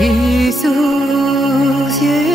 一宿夜。